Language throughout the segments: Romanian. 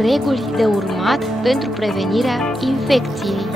Reguli de urmat pentru prevenirea infecției.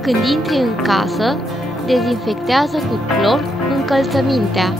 Când intri în casă, dezinfectează cu clor încălțămintea.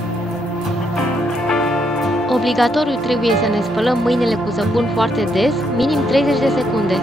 Obligatoriu trebuie să ne spălăm mâinile cu săpun foarte des, minim 30 de secunde.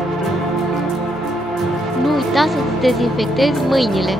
Nu uita să-ți dezinfectezi mâinile.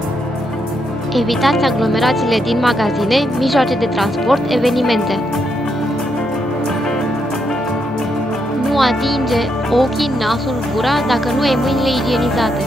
Evitați aglomerațiile din magazine, mijloace de transport, evenimente. Nu atinge ochii, nasul, gura dacă nu ai mâinile igienizate.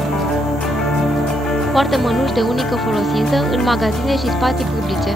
Poartă mănuși de unică folosință în magazine și spații publice.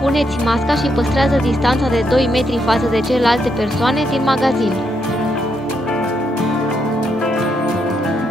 Puneți masca și păstrează distanța de 2 metri față de celelalte persoane din magazin.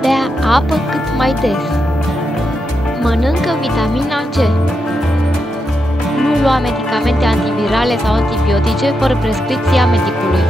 Bea apă cât mai des. Mănâncă vitamina C. Nu lua medicamente antivirale sau antibiotice fără prescripția medicului.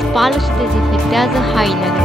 Spală și dezinfectează hainele.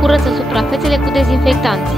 Curăță suprafețele cu dezinfectanți.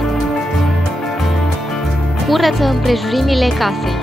Curăță împrejurimile casei.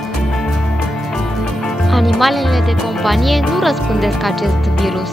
Animalele de companie nu răspândesc acest virus.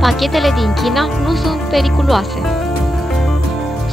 Pachetele din China nu sunt periculoase.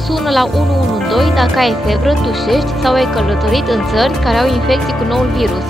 Sună la 112 dacă ai febră, tușești sau ai călătorit în țări care au infecții cu noul virus.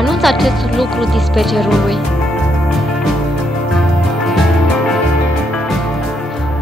Anunță acest lucru dispecerului.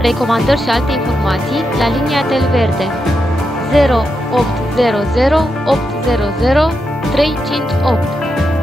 Recomandări și alte informații la linia Telverde 0800 800 358.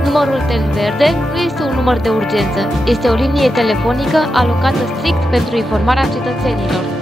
Numărul Telverde nu este un număr de urgență, este o linie telefonică alocată strict pentru informarea cetățenilor.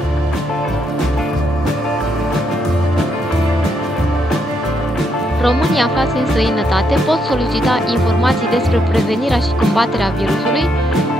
Românii aflați în străinătate pot solicita informații despre prevenirea și combaterea virusului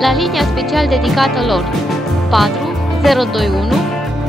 la linia special dedicată lor 4 021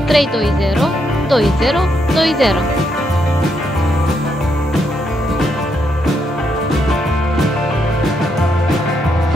320 2020.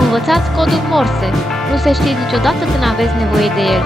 Învățați codul Morse. Nu se știe niciodată când aveți nevoie de el.